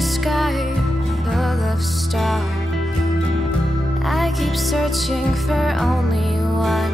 sky full of stars. I keep searching for only one.